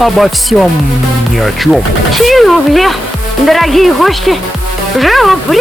обо всем ни о чем. Сильвубле, дорогие гости, живо при,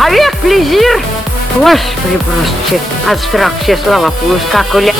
авек плезир. Господи, просто от страха все слова поускакали.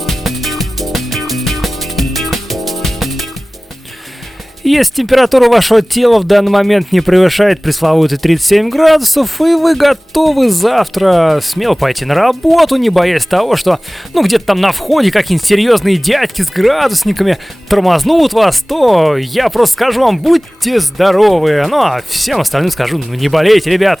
Если температура вашего тела в данный момент не превышает пресловутые 37 градусов, и вы готовы завтра смело пойти на работу, не боясь того, что, ну, где-то там на входе какие-нибудь серьезные дядьки с градусниками тормознут вас, то я просто скажу вам, будьте здоровы. Ну, а всем остальным скажу, ну, не болейте, ребят.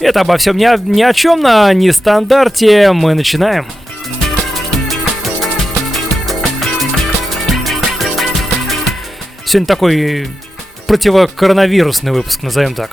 Это обо всем ни о, ни о чем на нестандарте. Мы начинаем. Сегодня такой противокоронавирусный выпуск, назовем так.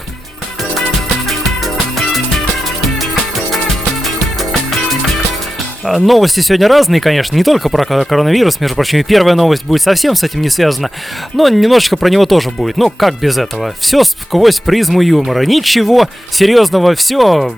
А, новости сегодня разные, конечно, не только про коронавирус, между прочим, и первая новость будет совсем с этим не связана, но немножечко про него тоже будет. Ну, как без этого? Все сквозь призму юмора. Ничего серьезного, все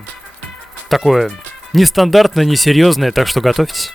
такое нестандартное, несерьезное, так что готовьтесь.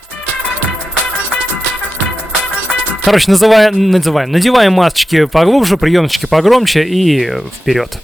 Короче, называем, называем, надеваем масочки поглубже, приемчики погромче и вперед.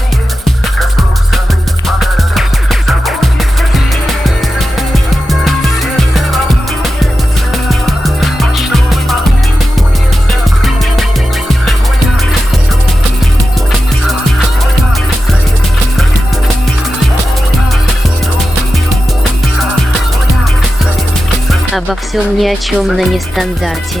Обо всем ни о чем на нестандарте.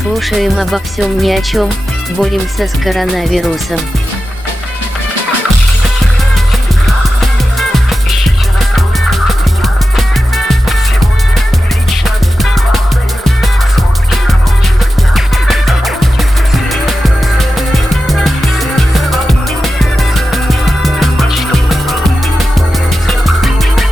Слушаем обо всем ни о чем, боремся с коронавирусом.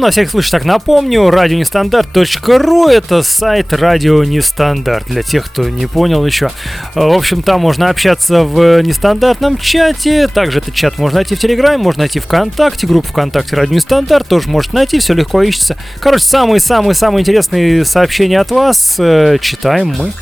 На всякий случай так напомню, радионестандарт.ру это сайт Радио Нестандарт, для тех, кто не понял еще. В общем, там можно общаться в нестандартном чате, также этот чат можно найти в Телеграме, можно найти ВКонтакте, группу ВКонтакте Радио Нестандарт тоже может найти, все легко ищется. Короче, самые-самые-самые интересные сообщения от вас э, читаем мы.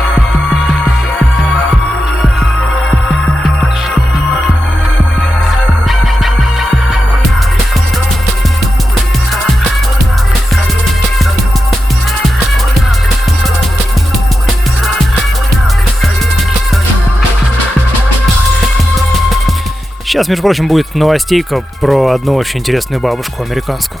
Сейчас, между прочим, будет новостейка про одну очень интересную бабушку американскую.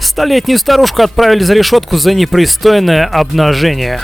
Столетнюю старушку отправили за решетку за непристойное обнажение.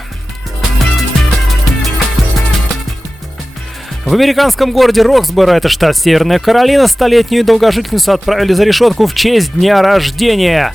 В американском городе Роксборо, это штат Северная Каролина, столетнюю долгожительницу отправили за решетку в честь дня рождения.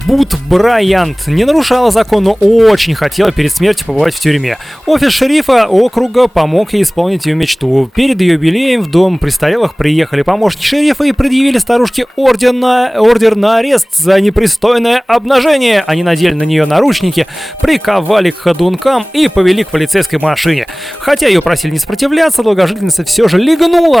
Бут Брайант не нарушала закон, но очень хотела перед смертью побывать в тюрьме. Офис шерифа округа помог ей исполнить ее мечту. Перед ее юбилеем в дом престарелых приехали помощники шерифа и предъявили старушке ордер на, ордер на арест за непристойное обнажение. Они надели на нее наручники, приковали к ходункам и повели к полицейской машине. Хотя ее просили не сопротивляться, долгожительница все же легнула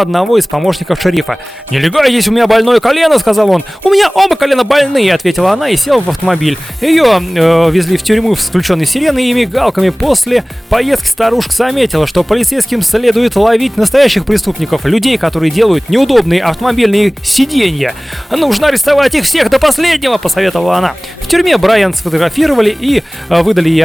одного из помощников шерифа. «Не легайтесь, у меня больное колено», — сказал он. «У меня оба колена больные», — ответила она и сел в автомобиль. Ее э, везли в тюрьму с включенной сиреной и мигалками. После поездки старушка заметила, что полицейским следует ловить настоящих преступников, людей, которые делают неудобные автомобильные сиденья. Нужно арестовать их всех до последнего, посоветовала она. В тюрьме Брайан сфотографировали и э, выдали ей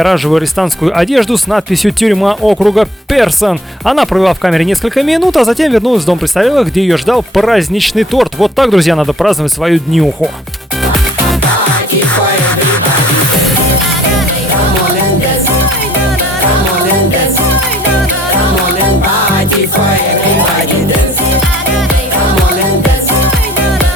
оранжевую арестантскую одежду с надписью «Тюрьма округа Персон». Она провела в камере несколько минут, а затем вернулась в дом престарелых, где ее ждал праздничный торт. Вот так, друзья, надо праздновать свою днюху.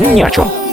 Ни о чем.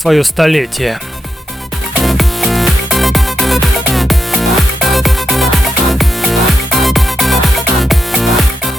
Свое столетие?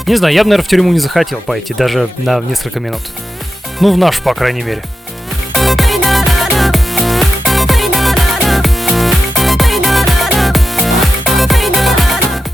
Не знаю, я бы, наверное, в тюрьму не захотел пойти, даже на несколько минут. Ну, в нашу, по крайней мере.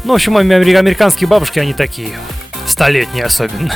Ну, в общем, американские бабушки, они такие. Столетние особенно.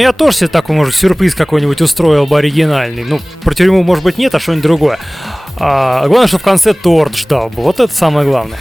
Ну я тоже себе такой, может, сюрприз какой-нибудь устроил бы оригинальный. Ну, про тюрьму, может быть, нет, а что-нибудь другое. А, главное, что в конце торт ждал бы. Вот это самое главное.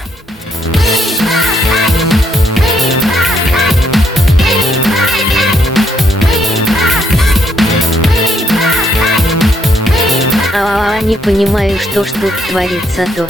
А, не понимаю, что ж тут творится-то.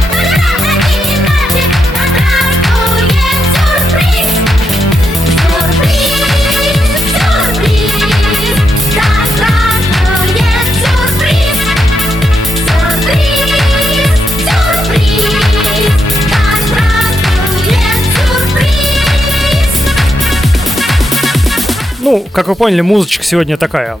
Ну, как вы поняли, музычка сегодня такая,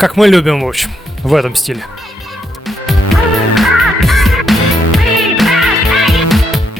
как мы любим, в общем, в этом стиле.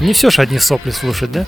Не все ж одни сопли слушать, да?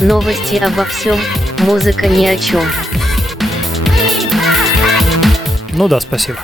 Новости обо всем, музыка ни о чем. Ну да, спасибо.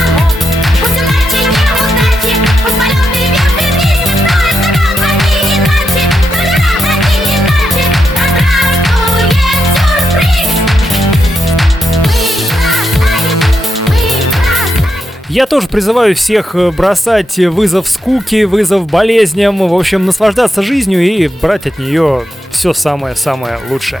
Я тоже призываю всех э, бросать вызов скуки, вызов болезням, в общем, наслаждаться жизнью и брать от нее все самое-самое лучшее.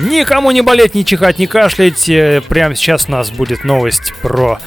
Никому не болеть, не чихать, не кашлять. Э, прямо сейчас у нас будет новость про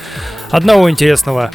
одного интересного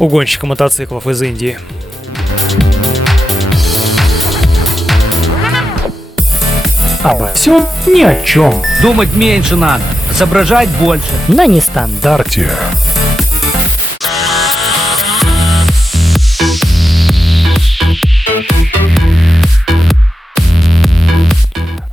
угонщика мотоциклов из Индии. Обо всем ни о чем. Думать меньше надо, соображать больше. На нестандарте.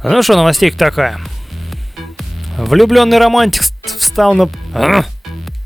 Ну что, новостейка такая. Влюбленный романтик встал на... А?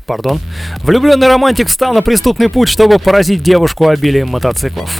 Пардон. Влюбленный романтик встал на преступный путь, чтобы поразить девушку обилием мотоциклов.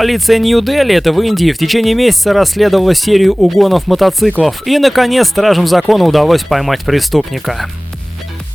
Полиция Нью-Дели, это в Индии, в течение месяца расследовала серию угонов мотоциклов, и, наконец, стражам закона удалось поймать преступника.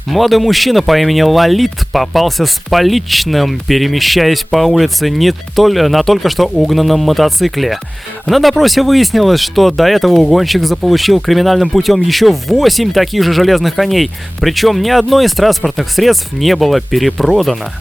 Молодой мужчина по имени Лалит попался с поличным, перемещаясь по улице не толь... на только что угнанном мотоцикле. На допросе выяснилось, что до этого угонщик заполучил криминальным путем еще 8 таких же железных коней, причем ни одно из транспортных средств не было перепродано.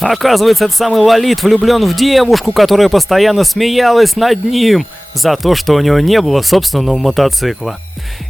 Оказывается, этот самый Лолит влюблен в девушку, которая постоянно смеялась над ним за то, что у него не было собственного мотоцикла.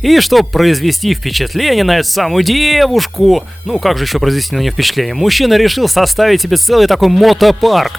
И чтобы произвести впечатление на эту самую девушку, ну как же еще произвести на нее впечатление, мужчина решил составить себе целый такой мотопарк.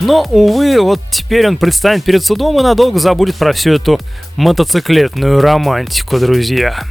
Но, увы, вот теперь он предстанет перед судом и надолго забудет про всю эту мотоциклетную романтику, друзья.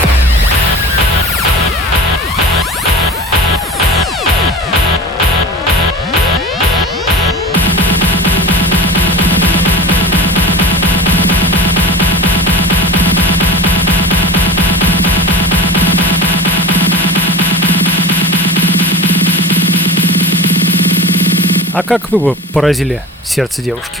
Как вы бы поразили сердце девушки?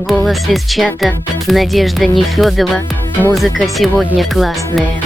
Голос из чата, Надежда Нефедова, музыка сегодня классная.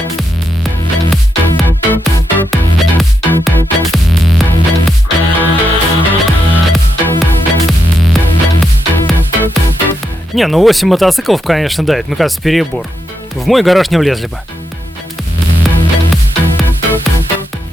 Не, ну 8 мотоциклов, конечно, да, это, мне кажется, перебор. В мой гараж не влезли бы.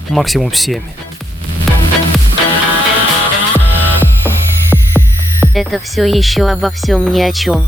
Максимум 7. Это все еще обо всем ни о чем.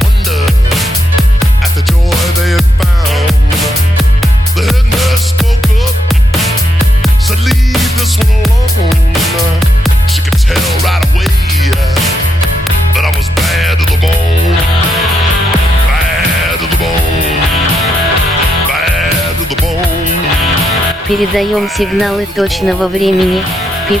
передаем сигналы точного времени, пип,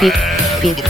пип, пип.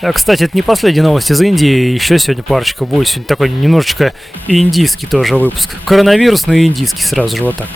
А, кстати, это не последние новости из Индии. Еще сегодня парочка будет. Сегодня такой немножечко индийский тоже выпуск. Коронавирусный и индийский сразу же вот так.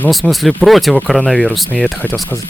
Ну, в смысле, противокоронавирусный, я это хотел сказать.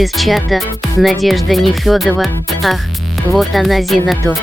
Из чата, Надежда Нефедова, ах, вот она Зина-то.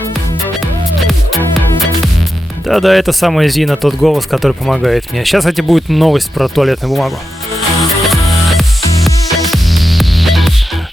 Да-да, это самая Зина, тот голос, который помогает мне. Сейчас, кстати, будет новость про туалетную бумагу.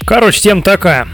Короче, тема такая.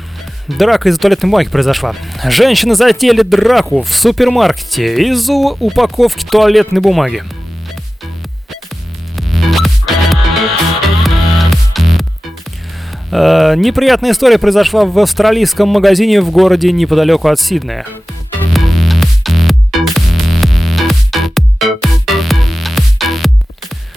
Драка из-за туалетной бумаги произошла. Женщины затеяли драку в супермаркете из-за упаковки туалетной бумаги. Э, неприятная история произошла в австралийском магазине в городе неподалеку от Сиднея.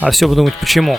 А все думать почему.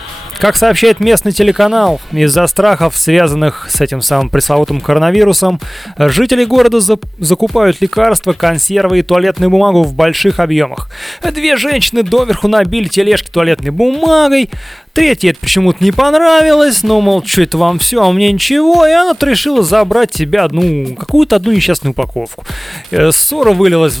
Как сообщает местный телеканал, из-за страхов, связанных с этим самым пресловутым коронавирусом, жители города за закупают лекарства, консервы и туалетную бумагу в больших объемах. Две женщины доверху набили тележки туалетной бумагой, третья это почему-то не понравилось, но, мол, что это вам все, а меня ничего, и она решила забрать себе одну, какую-то одну несчастную упаковку. Э, ссора вылилась в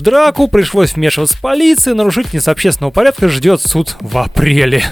драку, пришлось вмешиваться полиции, нарушительница общественного порядка ждет суд в апреле.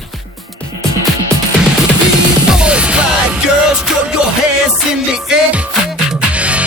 Girls, throw your hands in the air.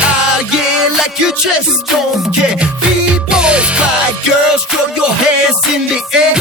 Ah, yeah, like you just don't care. B-boys, fly girls, throw your hands in the air.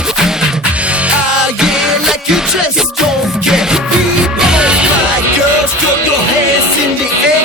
Ah, yeah, like you just don't care. B-boys, fly girls, throw your hands in the air.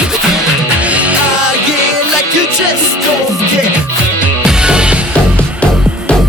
Ah, yeah, like you just don't care.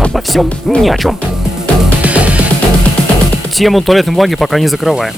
Обо всем ни о чем. Тему туалетной бумаги пока не закрываем.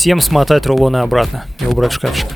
Всем смотать рулоны обратно и убрать в шкафчик.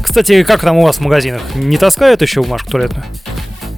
Кстати, как там у вас в магазинах? Не таскают еще бумажку туалетную?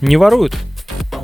Не воруют?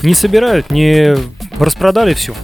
Не собирают? Не распродали всю?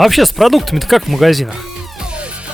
А вообще с продуктами-то как в магазинах?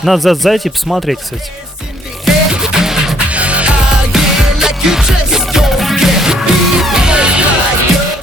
Надо за- зайти посмотреть, кстати.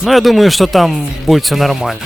Но я думаю, что там будет все нормально.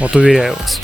Вот уверяю вас.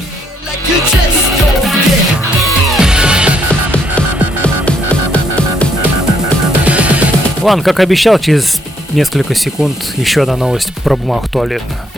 Ладно, как обещал, через несколько секунд еще одна новость про бумагу туалетную.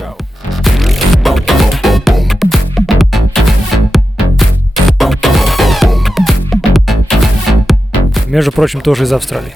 Между прочим, тоже из Австралии.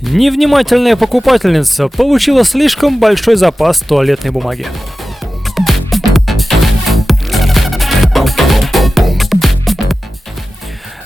Невнимательная покупательница получила слишком большой запас туалетной бумаги.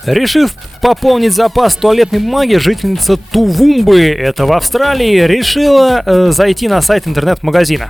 Решив пополнить запас туалетной бумаги, жительница Тувумбы, это в Австралии, решила э, зайти на сайт интернет-магазина.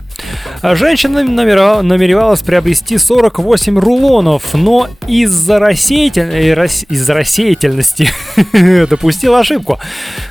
Женщина намеревалась приобрести 48 рулонов, но из-за рассеятель- э, из-за рассеятельности допустила ошибку,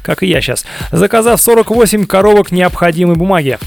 как и я сейчас, заказав 48 коробок необходимой бумаги.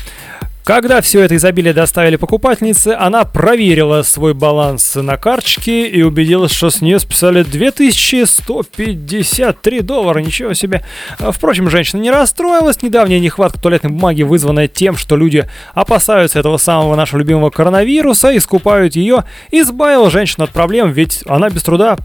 Когда все это изобилие доставили покупательнице, она проверила свой баланс на карточке и убедилась, что с нее списали 2153 доллара. Ничего себе. Впрочем, женщина не расстроилась. Недавняя нехватка туалетной бумаги, вызванная тем, что люди опасаются этого самого нашего любимого коронавируса и скупают ее, избавила женщину от проблем, ведь она без труда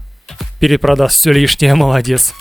перепродаст все лишнее. Молодец.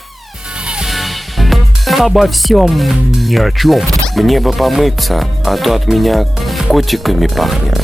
Обо всем ни о чем. Мне бы помыться, а то от меня котиками пахнет.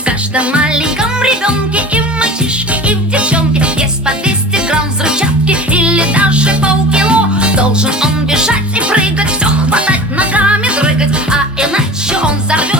В каждом маленьком ребенке и в мальчишке, и в девчонке Есть по 200 грамм взрывчатки или даже полкило Должен он бежать и прыгать, все хватать ногами дрыгать А иначе он взорвется,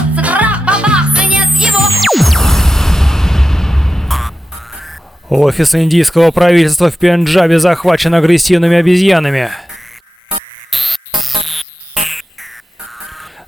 Офис индийского правительства в Пенджабе захвачен агрессивными обезьянами.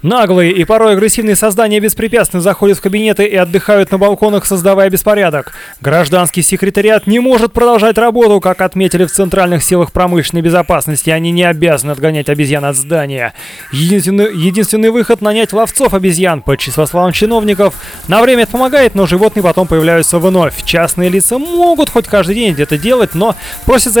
Наглые и порой агрессивные создания беспрепятственно заходят в кабинеты и отдыхают на балконах, создавая беспорядок. Гражданский секретариат не может продолжать работу, как отметили в Центральных силах промышленной безопасности. Они не обязаны отгонять обезьян от здания. Единственный, единственный выход — нанять ловцов обезьян. По словам чиновников, на время это помогает, но животные потом появляются вновь. Частные лица могут хоть каждый день это делать, но просят за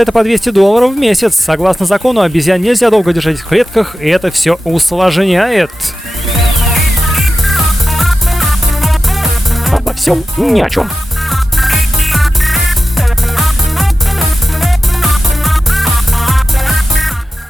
это по 200 долларов в месяц. Согласно закону, обезьян нельзя долго держать в клетках, и это все усложняет. Обо всем ни о чем.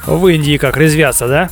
В Индии как резвятся, да?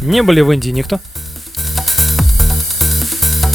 Не были в Индии никто?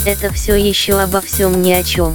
Это все еще обо всем ни о чем.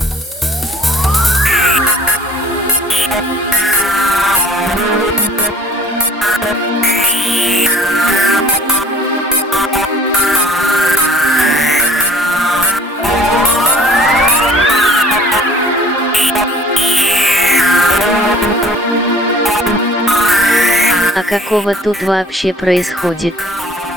А какого тут вообще происходит?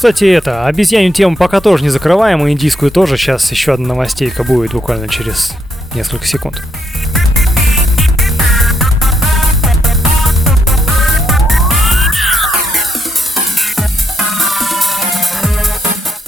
Кстати, это, обезьянью тему пока тоже не закрываем, и индийскую тоже. Сейчас еще одна новостейка будет буквально через несколько секунд.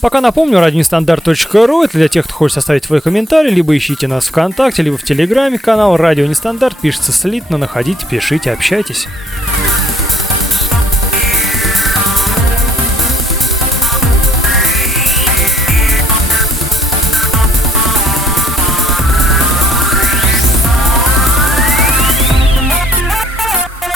Пока напомню, радионестандарт.ру это для тех, кто хочет оставить свой комментарий, либо ищите нас ВКонтакте, либо в Телеграме, канал Радио Нестандарт, пишется слитно, находите, пишите, общайтесь.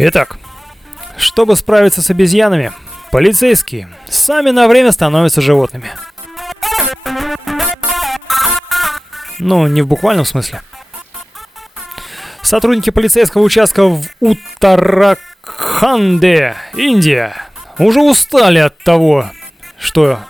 Итак, чтобы справиться с обезьянами, полицейские сами на время становятся животными. Ну, не в буквальном смысле. Сотрудники полицейского участка в Уттаракханде, Индия, уже устали от того, что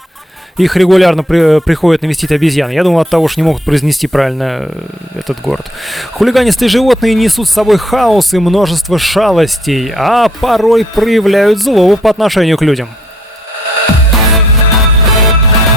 их регулярно при, приходят навестить обезьяны. Я думаю, от того, что не могут произнести правильно э, этот город. Хулиганистые животные несут с собой хаос и множество шалостей, а порой проявляют злобу по отношению к людям.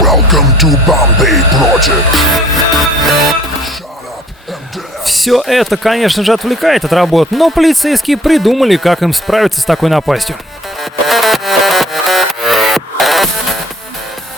Welcome to Bombay Project. Все это, конечно же, отвлекает от работы, но полицейские придумали, как им справиться с такой напастью.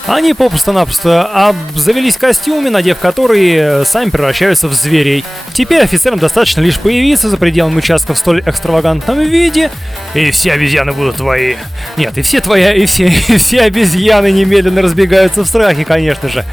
Они попросту-напросто обзавелись костюмами, надев которые сами превращаются в зверей. Теперь офицерам достаточно лишь появиться за пределами участка в столь экстравагантном виде, и все обезьяны будут твои. Нет, и все твои, и все, и все обезьяны немедленно разбегаются в страхе, конечно же.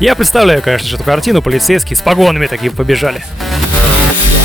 Я представляю, конечно же, эту картину, полицейские с погонами такие побежали.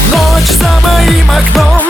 Ночь за моим окном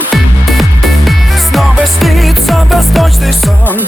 Снова снится восточный сон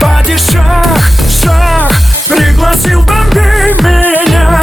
Падишах, шах Пригласил Бомбей меня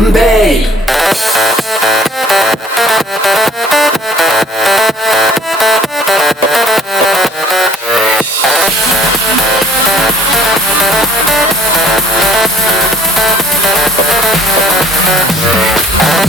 Бомбей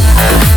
Сладкий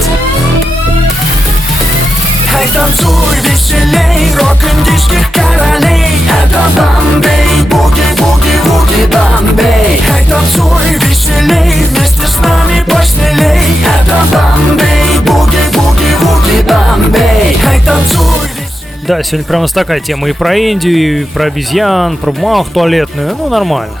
Да, сегодня прям у такая тема и про Индию, и про обезьян, про бумагу туалетную. Ну, нормально.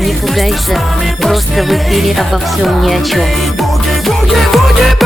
Не пугайся, просто в эфире обо всем ни о чем.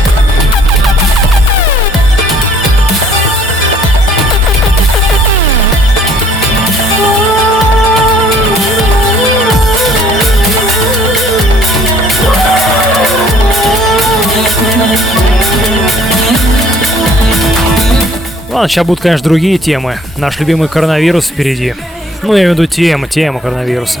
Ладно, сейчас будут, конечно, другие темы. Наш любимый коронавирус впереди. Ну, я имею в виду тема, тема коронавируса.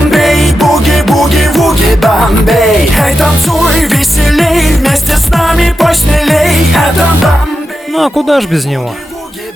Бомбей, буги-буги-вуги Бомбей Эй, танцуй веселей, вместе с нами посмелей Это Бомбей, Ну, а куда ж без него?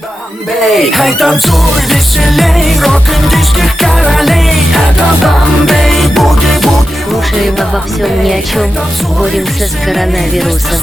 Бомбей Эй, танцуй веселей, рок индийских королей Это Бомбей, буги-буги Слушаем обо всем ни о чем. Боремся с коронавирусом.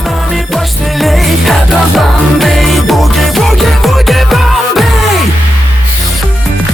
Это Бомбей, буги-буги-вуги Бомбей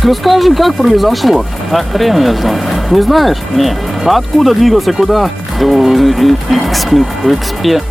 Расскажи, как произошло? А хрен я знаю. Не знаешь? Не. А откуда двигался, куда? У экспе-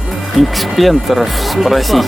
экспентеров спросите.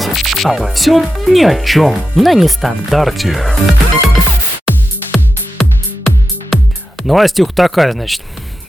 Обо всем ни о чем. На нестандарте. Новостюха такая, значит.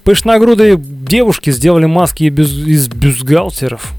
Пышногрудые девушки сделали маски из бюстгальтеров.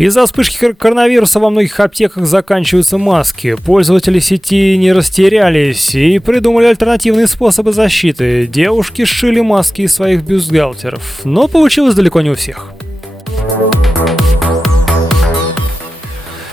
Из-за вспышки кор- коронавируса во многих аптеках заканчиваются маски. Пользователи сети не растерялись и придумали альтернативные способы защиты. Девушки сшили маски из своих бюстгальтеров, но получилось далеко не у всех.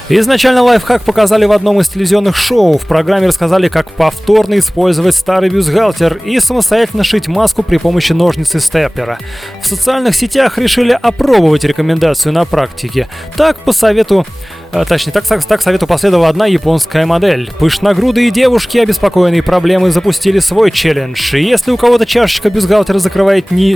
Изначально лайфхак показали в одном из телевизионных шоу. В программе рассказали, как повторно использовать старый бюстгальтер и самостоятельно шить маску при помощи ножниц и степлера. В социальных сетях решили опробовать рекомендацию на практике. Так, по совету э, Точнее, так, так, так совету последовала одна японская модель. Пышногрудые девушки, обеспокоенные проблемой, запустили свой челлендж. И если у кого-то чашечка бюстгальтера закрывает не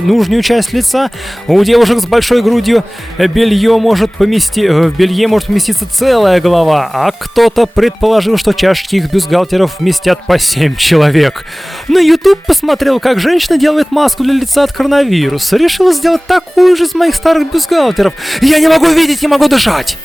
нужную часть лица, у девушек с большой грудью э, белье может помести... э, в белье может поместиться целая голова, а кто-то предположил, что чашечки их бюстгальтеров вместят по 7 человек. На YouTube посмотрел, как женщина делает маску для лица от коронавируса. Решила сделать такую же из моих старых бюстгальтеров. Я не могу видеть, не могу дышать.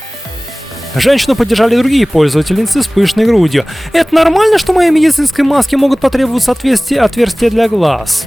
Женщину поддержали другие пользовательницы с пышной грудью. Это нормально, что моей медицинской маске могут потребоваться отверстия, отверстия для глаз?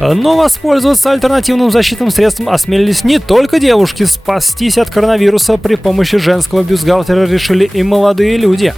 Но воспользоваться альтернативным защитным средством осмелились не только девушки. Спастись от коронавируса при помощи женского бюстгальтера решили и молодые люди.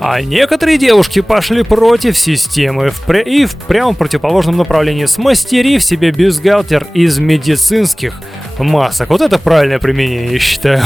А некоторые девушки пошли против системы в пре- и в прямом противоположном направлении, смастерив себе бюстгальтер из медицинских масок. Вот это правильное применение, я считаю.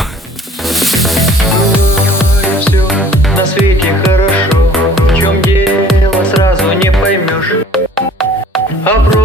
все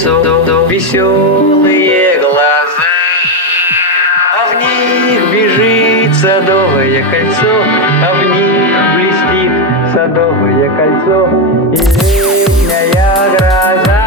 лицо Веселые глаза А в них бежит садовое кольцо А в них блестит садовое кольцо и летняя гроза.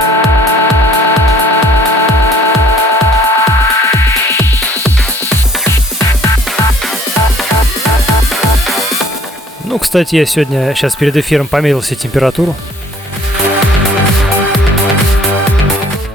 Ну, кстати, я сегодня, сейчас перед эфиром померил себе температуру.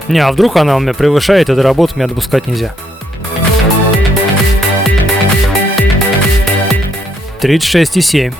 Не, а вдруг она у меня превышает, и до работы меня допускать нельзя. 36,7.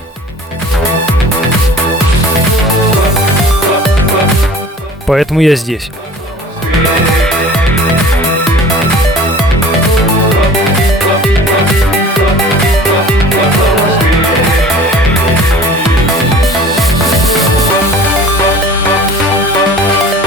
Поэтому я здесь.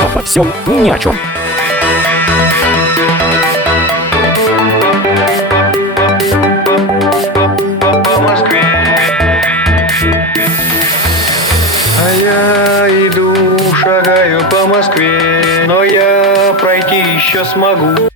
Обо всем ни о чем. Еще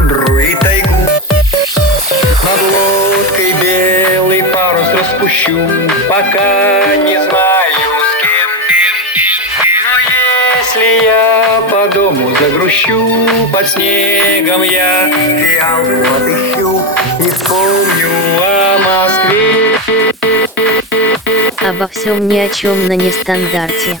Обо всем ни о чем на нестандарте.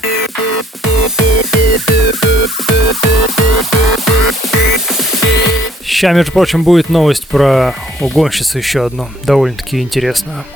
Сейчас, между прочим, будет новость про угонщицу еще одну, довольно-таки интересную.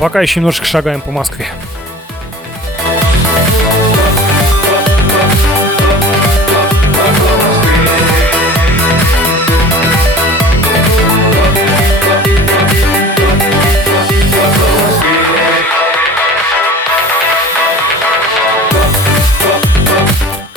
Пока еще немножко шагаем по Москве.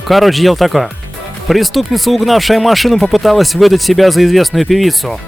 Короче, дело такое. Преступница, угнавшая машину, попыталась выдать себя за известную певицу.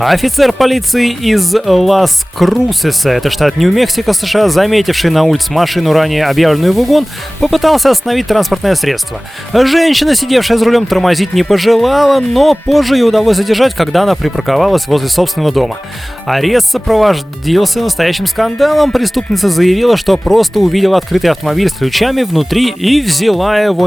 А офицер полиции из Лас-Крусеса, это штат Нью-Мексико, США, заметивший на улице машину, ранее объявленную в угон, попытался остановить транспортное средство. Женщина, сидевшая за рулем, тормозить не пожелала, но позже ей удалось задержать, когда она припарковалась возле собственного дома. Арест сопровождился настоящим скандалом. Преступница заявила, что просто увидела открытый автомобиль с ключами внутри и взяла его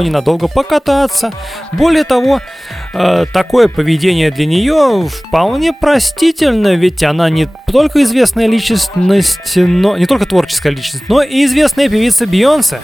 ненадолго покататься. Более того, э, такое поведение для нее вполне простительно, ведь она не только известная личность, но не только творческая личность, но и известная певица Бейонсе.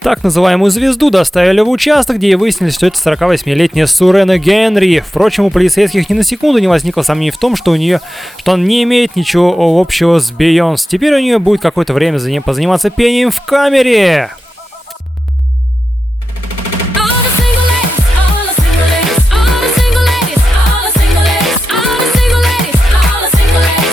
Так называемую звезду доставили в участок, где и выяснили, что это 48-летняя Сурена Генри. Впрочем, у полицейских ни на секунду не возникло сомнений в том, что у нее, что он не имеет ничего общего с Бейонс. Теперь у нее будет какое-то время за ним позаниматься пением в камере.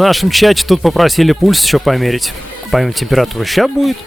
В нашем чате тут попросили пульс еще померить. Помимо температуры. Сейчас будет.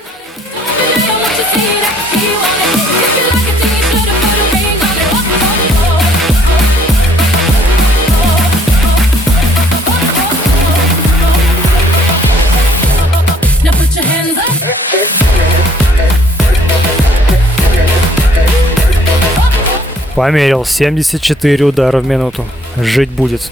Померил 74 удара в минуту. Жить будет.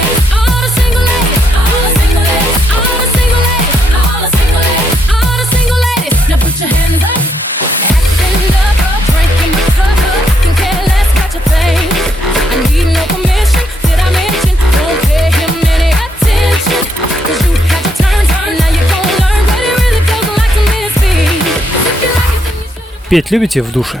Петь любите в душе?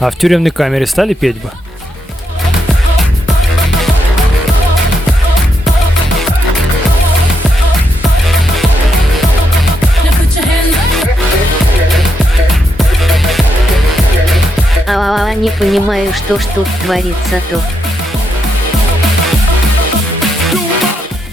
А в тюремной камере стали петь бы? А, не понимаю, что ж тут творится-то.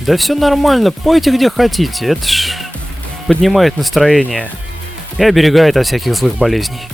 Да все нормально, пойте где хотите, это ж поднимает настроение и оберегает от всяких злых болезней.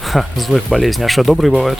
Ха, злых болезней, а что, добрые бывают?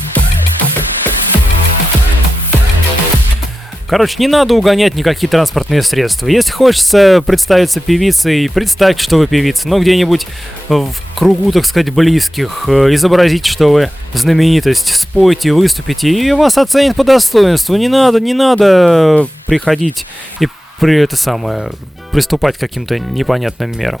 Короче, не надо угонять никакие транспортные средства. Если хочется представиться певицей, представьте, что вы певица, но где-нибудь в кругу, так сказать, близких, э, изобразите, что вы знаменитость, спойте, выступите, и вас оценят по достоинству. Не надо, не надо приходить и при это самое приступать к каким-то непонятным мерам.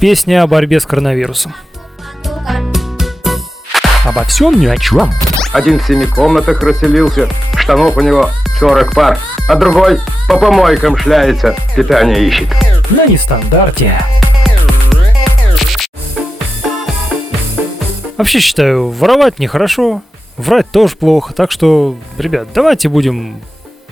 Песня о борьбе с коронавирусом. Обо всем ни о чем. Один в семи комнатах расселился, штанов у него 40 пар, а другой по помойкам шляется, питание ищет. На нестандарте. Вообще считаю, воровать нехорошо, врать тоже плохо, так что, ребят, давайте будем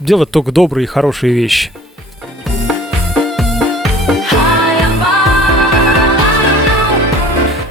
делать только добрые и хорошие вещи.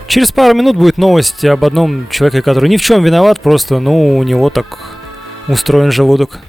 Через пару минут будет новость об одном человеке, который ни в чем виноват, просто, ну, у него так устроен желудок.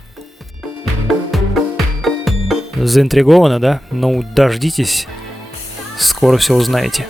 Заинтриговано, да? Ну, дождитесь, скоро все узнаете.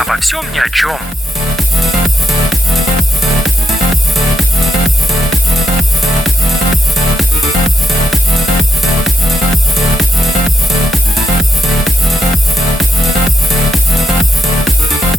Обо всем ни о чем.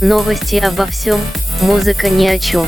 Новости обо всем, музыка ни о чем.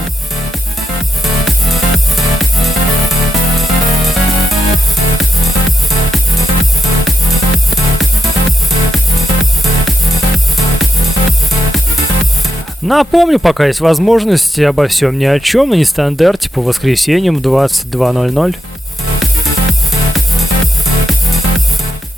Напомню, пока есть возможность обо всем ни о чем на нестандарте по воскресеньям в 22.00.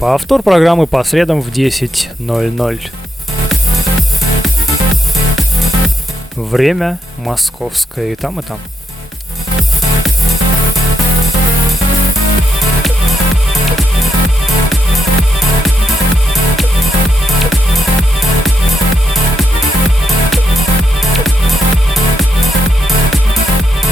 Повтор программы по средам в 10.00. Время московское и там, и там.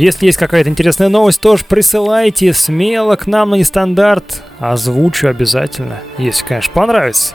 Если есть какая-то интересная новость, тоже присылайте смело к нам на нестандарт. Озвучу обязательно, если, конечно, понравится.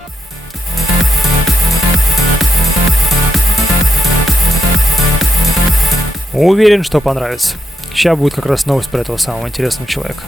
Уверен, что понравится. Сейчас будет как раз новость про этого самого интересного человека.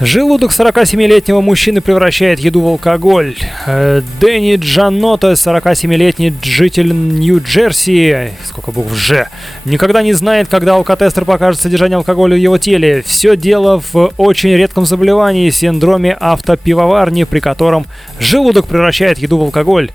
Желудок 47-летнего мужчины превращает еду в алкоголь. Э, Дэнни Джанота, 47-летний житель Нью-Джерси, сколько букв «Ж», никогда не знает, когда алкотестер покажет содержание алкоголя в его теле. Все дело в очень редком заболевании, синдроме автопивоварни, при котором желудок превращает еду в алкоголь.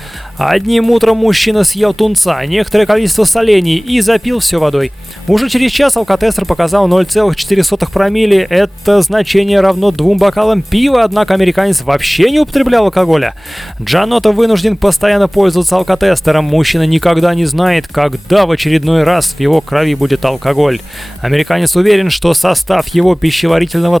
Одним утром мужчина съел тунца, некоторое количество солений и запил все водой. Уже через час алкотестер показал 0,4 промилле. Это значение равно двум бокалам пива, однако американец вообще не употреблял алкоголя. Джанота вынужден постоянно пользоваться алкотестером. Мужчина никогда не знает, когда в очередной раз в его крови будет алкоголь. Американец уверен, что состав его пищеварительного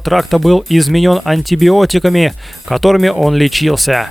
тракта был изменен антибиотиками, которыми он лечился.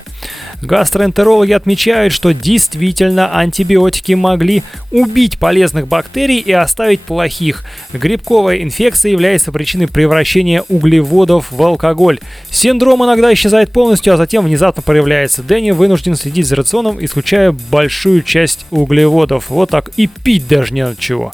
Гастроэнтерологи отмечают, что действительно антибиотики могли убить полезных бактерий и оставить плохих. Грибковая инфекция является причиной превращения углеводов в алкоголь. Синдром иногда исчезает полностью, а затем внезапно проявляется. Дэнни вынужден следить за рационом, исключая большую часть углеводов. Вот так и пить даже не от чего.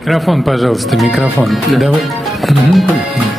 Микрофон, пожалуйста, микрофон. Давай.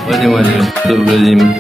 Владимир Владимирович, добрый день.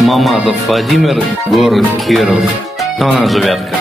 Маматов Владимир, город Киров. Но она же Вятка.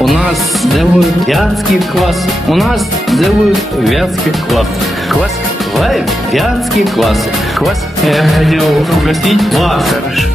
У нас делают вятский квас. У нас делают вятский квас. Квас? Вай, вятский квас. Квас? Я хотел угостить вас. Хорошо.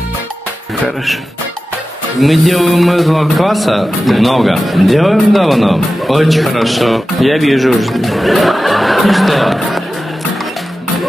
Хорошо. Мы делаем этого кваса много. Делаем давно. Очень хорошо. Я вижу. Ну что?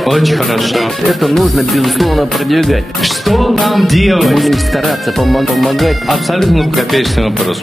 Очень хорошо. Это нужно, безусловно, продвигать. Что нам делать? Будем стараться пом- помогать. Абсолютно копеечный вопрос.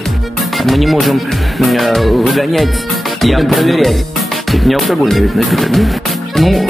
Мы не можем э, выгонять, Я будем проверять. Не алкогольный ведь напиток, да? Ну,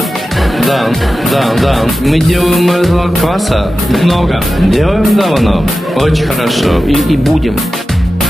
да, да, да. Мы делаем этого кваса много. Делаем давно. Очень хорошо. И, и будем.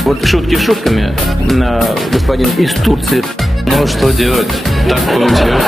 Вот шутки шутками, э, господин из Турции. Ну, что делать? Так получилось.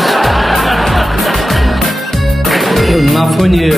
На фоне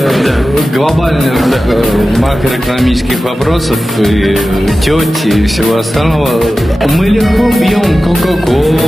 глобальных э, макроэкономических вопросов и тети и всего остального мы легко пьем Кока-Колу.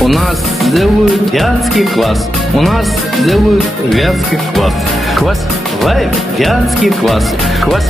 У нас делают вятский квас. У нас делают вятский квас. Квас? Вай, вятский квас. Квас?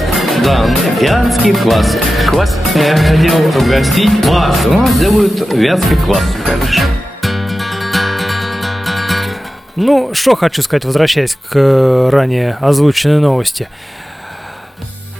Да, вятский квас. Квас? Я хотел угостить вас. У нас делают вятский квас. Хорошо. Ну, что хочу сказать, возвращаясь к э, ранее озвученной новости.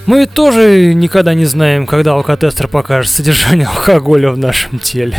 Мы тоже никогда не знаем, когда алкотестер покажет содержание алкоголя в нашем теле.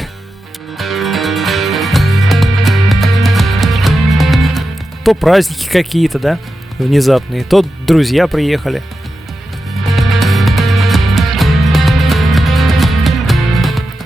То праздники какие-то, да, внезапные, то друзья приехали.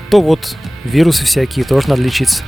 То вот вирусы всякие, тоже надо лечиться.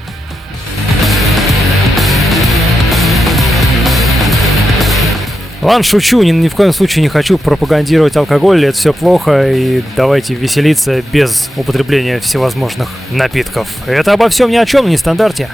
Ладно, шучу, ни, ни в коем случае не хочу пропагандировать алкоголь, это все плохо, и давайте веселиться без употребления всевозможных напитков. Это обо всем ни о чем, не стандарте.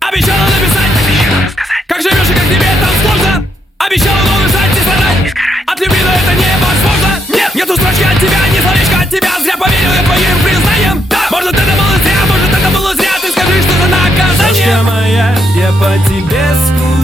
Обещала написать, обещала рассказать, как живешь и как тебе там сложно. Обещала, но написать не сгорать, от любви, но это невозможно. Нет, нету строчки от тебя, ни словечка от тебя, зря поверил я твоим признаниям. Да, может это было зря, может это было зря, ты скажи, что за наказание. Сашка моя, я по тебе скучаю,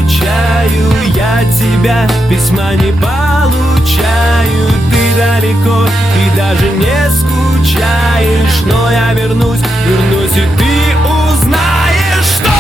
я тебя письма не получаю, ты далеко и даже не скучаешь, но я вернусь, вернусь и ты узнаешь, что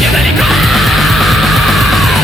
Недалеко!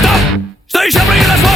Стоп! Что еще произошло?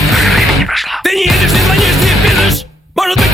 Ты не едешь, не звонишь, не пишешь. Может быть,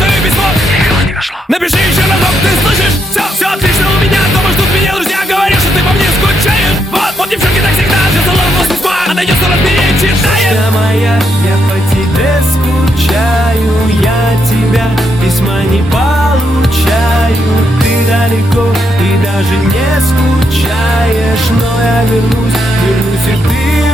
дошло. Напиши еще разок, ты слышишь? Все, все отлично у меня, дома ждут меня друзья, говорят, что ты по мне скучаешь. Вот, вот девчонки так всегда, все салон письма, она идет вперед, читает. Сашка моя, я по тебе скучаю, я тебя письма не получаю, ты далеко и даже не скучаешь, но я вернусь, вернусь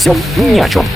всем ни о чем.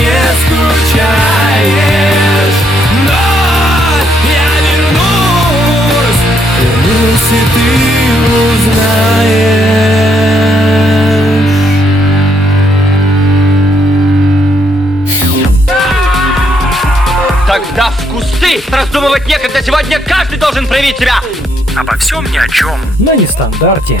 Всем ни о чем. На нестандарте.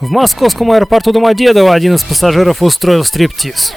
В московском аэропорту Домодедово один из пассажиров устроил стриптиз.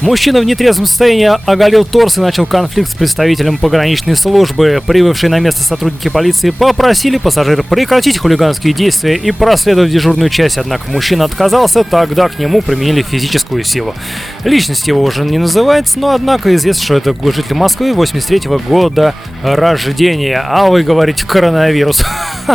Мужчина в нетрезвом состоянии оголил торс и начал конфликт с представителем пограничной службы. Прибывшие на место сотрудники полиции попросили пассажира прекратить хулиганские действия и проследовать дежурную часть, однако мужчина отказался, тогда к нему применили физическую силу. Личность его уже не называется, но однако известно, что это житель Москвы 83 года рождения. А вы говорите коронавирус.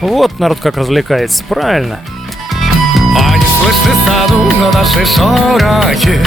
Вот народ как развлекается, правильно? Они слышны станут на наши шорохи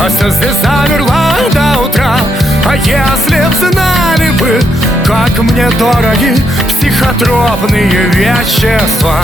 А все здесь замерло до утра. А если б знали бы, как мне дороги Психотропные вещества.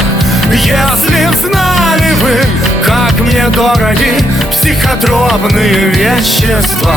Если б знали бы, как мне дороги Психотропные вещества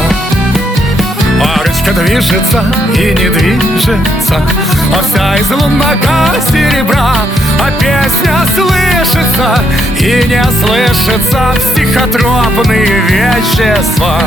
Парочка движется и не движется. А вся из лунного серебра А песня слышится. И не слышится Психотропные вещества.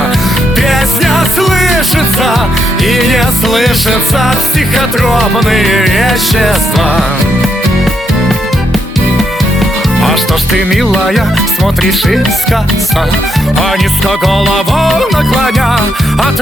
Песня слышится и не слышится Психотропные вещества а что ж ты, милая, смотришь искоса А низко голову наклоня А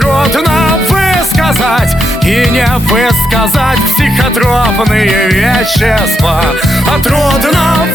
высказать и не высказать Психотропные вещества А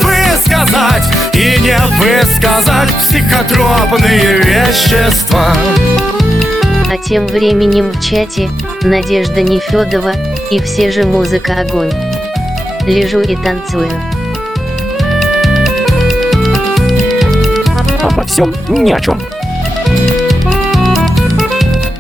высказать и не высказать Психотропные вещества А тем временем в чате Надежда Нефедова и все же музыка огонь. Лежу и танцую. Всем ни о чем.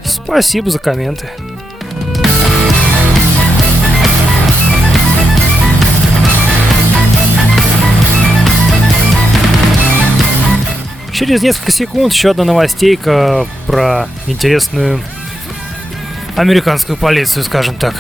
Спасибо за комменты. Через несколько секунд еще одна новостейка про интересную американскую полицию, скажем так.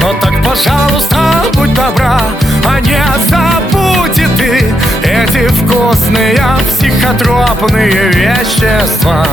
Но так, пожалуйста, будь добра А не забудь и ты Эти вкусные психотропные вещества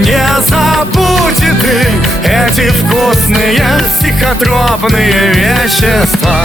Не забудь и ты Эти вкусные психотропные вещества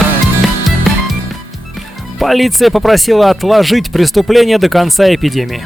Полиция попросила отложить преступление до конца эпидемии.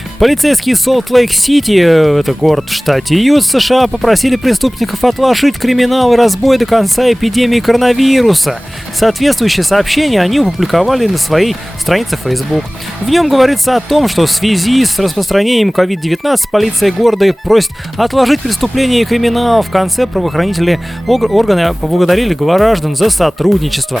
Полицейские Солт-Лейк-Сити, э, это город в штате Ют, США, попросили преступников отложить криминал и разбой до конца эпидемии коронавируса. Соответствующее сообщение они опубликовали на своей странице Facebook. В нем говорится о том, что в связи с распространением COVID-19 полиция города просит отложить преступление и криминал. В конце правоохранители органы поблагодарили граждан за сотрудничество.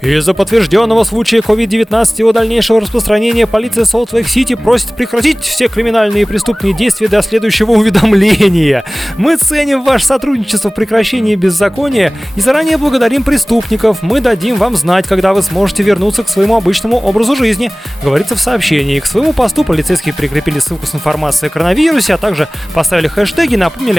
Из-за подтвержденного случая COVID-19 и его дальнейшего распространения полиция Солт-Лейк-Сити просит прекратить все криминальные и преступные действия до следующего уведомления. Мы ценим ваше сотрудничество в прекращении беззакония и заранее благодарим преступников. Мы дадим вам знать, когда вы сможете вернуться к своему обычному образу жизни, говорится в сообщении. К своему посту полицейские прикрепили ссылку с информацией о коронавирусе, а также поставили хэштеги напомнили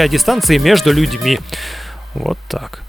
о дистанции между людьми. Вот так.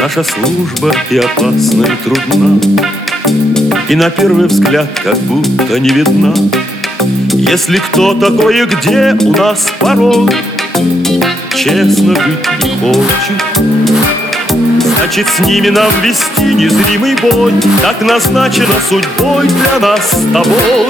Наша служба и опасна, и трудна, И на первый взгляд как будто не видна. Если кто такой и где у нас порой Честно жить не хочет, Значит, с ними нам вести незримый бой. Так назначено судьбой для нас с тобой.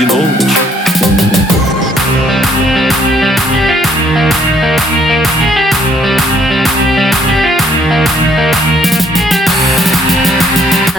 И ночь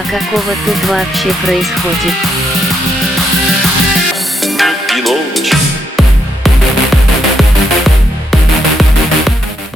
А какого тут вообще происходит?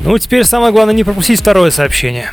Ну, теперь самое главное не пропустить второе сообщение.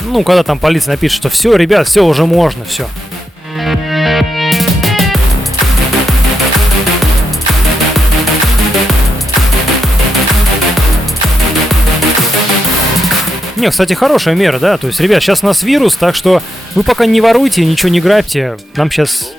Ну, когда там полиция напишет, что все, ребят, все, уже можно, все. Не, кстати, хорошая мера, да? То есть, ребят, сейчас у нас вирус, так что вы пока не воруйте, ничего не грабьте. Нам сейчас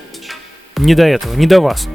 не до этого, не до вас.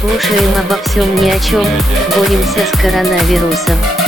Слушаем обо всем ни о чем, боремся с коронавирусом.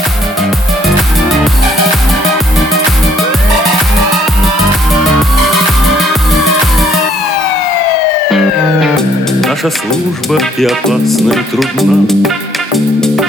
Наша служба и опасна, и трудна,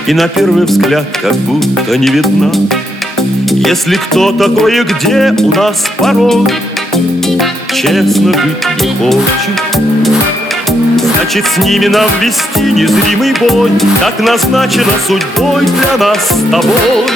И на первый взгляд как будто не видна. Если кто такой и где у нас порой Честно жить не хочет, Значит, с ними нам вести незримый бой. Так назначено судьбой для нас с тобой.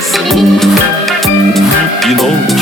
Служба и ночь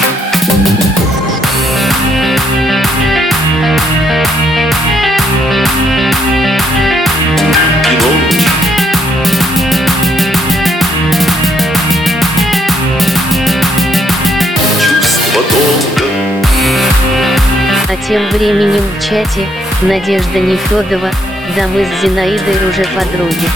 А тем временем в чате, Надежда Нефедова, да мы с Зинаидой уже подруги.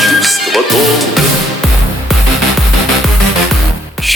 Чувство долга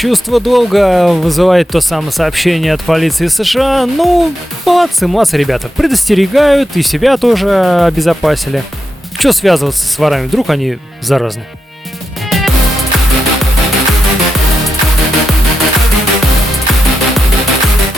Чувство долга вызывает то самое сообщение от полиции США. Ну, молодцы, молодцы, ребята. Предостерегают и себя тоже обезопасили. Че связываться с ворами? Вдруг они заразны.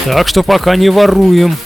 Так что пока не воруем.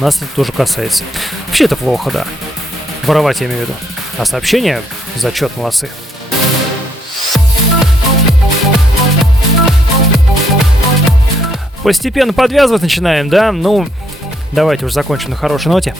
Нас это тоже касается. Вообще это плохо, да. Воровать я имею в виду. А сообщения зачет молодцы. Постепенно подвязывать начинаем, да? Ну, давайте уже закончим на хорошей ноте.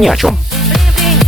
Звони Блин-блин-блин,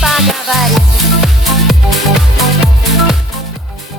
поговорим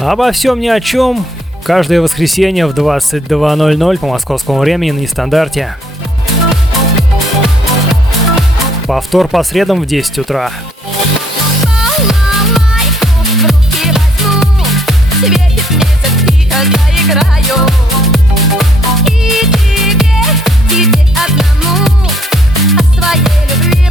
Обо всем ни о чем. Каждое воскресенье в 22.00 по московскому времени на нестандарте. Повтор по средам в 10 утра.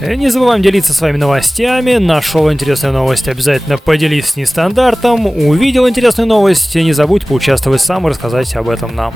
Не забываем делиться своими новостями. Нашел интересную новость, обязательно поделись с нестандартом. Увидел интересную новость, не забудь поучаствовать сам и рассказать об этом нам.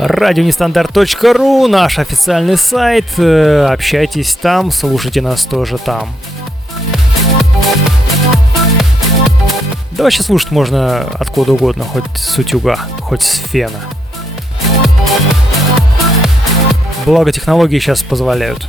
радионестандарт.ру, наш официальный сайт. Э, общайтесь там, слушайте нас тоже там. Да вообще слушать можно откуда угодно, хоть с утюга, хоть с фена. Благо технологии сейчас позволяют.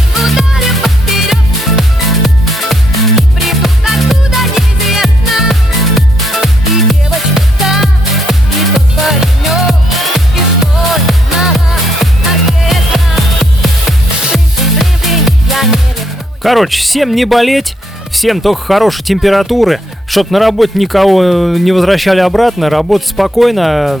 Короче, всем не болеть, всем только хорошей температуры, чтоб на работе никого не возвращали обратно, работать спокойно,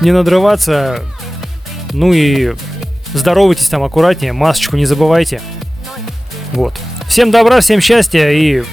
не надрываться, ну и здоровайтесь там аккуратнее, масочку не забывайте. Вот. Всем добра, всем счастья и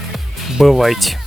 бывайте.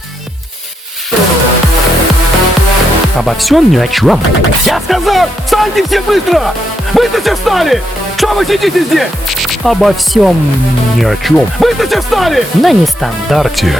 Обо всем ни о чем. Я сказал, встаньте все быстро! Быстро все встали! Что вы сидите здесь? Обо всем ни о чем. Быстро все встали! На нестандарте.